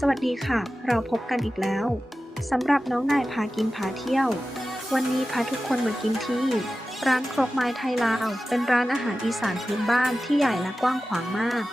สวัสดีค่ะ เราพบกันอีกแล้วสำหรับน้องนายพากินพาเที่ยว วันนี้พาทุกคนมากินที่ ร้านครกไม้ไทยลาว เป็นร้านอาหารอีสานพื้นบ้านที่ใหญ่และกว้างขวางมาก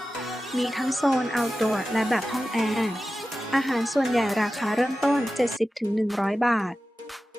มีทั้งโซน outdoor และแบบห้องแอร์ อาหารส่วนใหญ่ราคาเริ่มต้น 70-100 บาท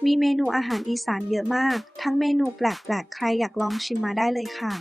มีเมนูอาหารอีสานเยอะมาก ทั้งเมนูแปลกๆ ใครอยากลองชิมมาได้เลยค่ะ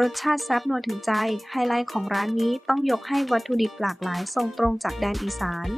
รสชาติแซ่บนัวถึงใจ ไฮไลท์ของร้านนี้ต้องยกให้วัตถุดิบหลากหลายส่งตรงจากแดนอีสาน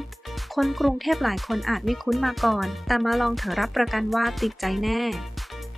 คนกรุงเทพหลายคนอาจไม่คุ้นมาก่อน แต่มาลองเถอะรับประกันว่าติดใจแน่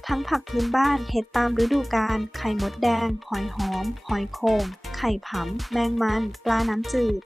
ทั้งผักพื้นบ้าน เห็ดตามฤดูกาล ไข่มดแดง หอยหอม หอยโข่งไข่ผำแมงมัน ปลาน้ำจืด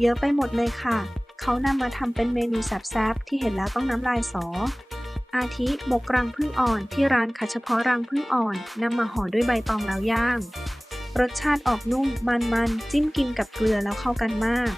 เยอะไปหมดเลยค่ะ เขานำมาทำเป็นเมนูแซ่บๆที่เห็นแล้วต้องน้ำลายสอ อาทิหมกรังผึ้งอ่อนที่ร้านคัดเฉพาะรังผึ้งอ่อนนำมาห่อด้วยใบตองแล้วย่าง รสชาติออกนุ่มมันๆจิ้มกินกับเกลือแล้วเข้ากันมาก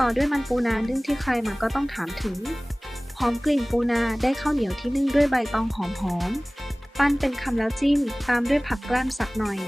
ต่อด้วยมันปูนานึ่งที่ใครมาก็ต้องถามถึงหอมกลิ่นปูนาได้ข้าวเหนียวที่นึ่งด้วยใบตองหอมๆปั้นเป็นคำแล้วจิ้มตามด้วยผักแกล้มสักหน่อย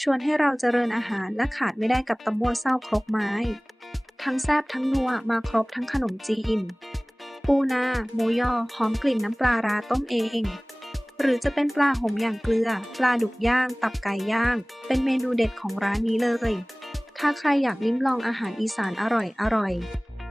ชวนให้เราเจริญอาหารและขาดไม่ได้กับตำมั่วเศร้าครกไม้ ทั้งแซบทั้งนัวมาครบทั้งขนมจีน ปูนา หมูยอ หอมกลิ่นน้ำปลาร้าต้มเอง หรือจะเป็นปลาหมอย่างเกลือ ปลาดุกย่าง ตับไก่ย่าง เป็นเมนูเด็ดของร้านนี้เลย ถ้าใครอยากลิ้มลองอาหารอีสานอร่อยอร่อย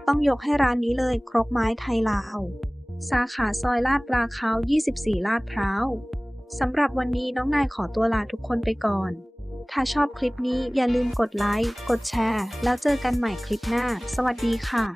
ต้องยกให้ร้านนี้เลยครกไม้ไทยลาว สาขาซอยลาดปลาเขา24 ลาดพร้าวสำหรับวันนี้น้องนายขอตัวลาทุกคนไปก่อน ถ้าชอบคลิปนี้อย่าลืมกดไลค์ กดแชร์ แล้วเจอกันใหม่คลิปหน้า สวัสดีค่ะ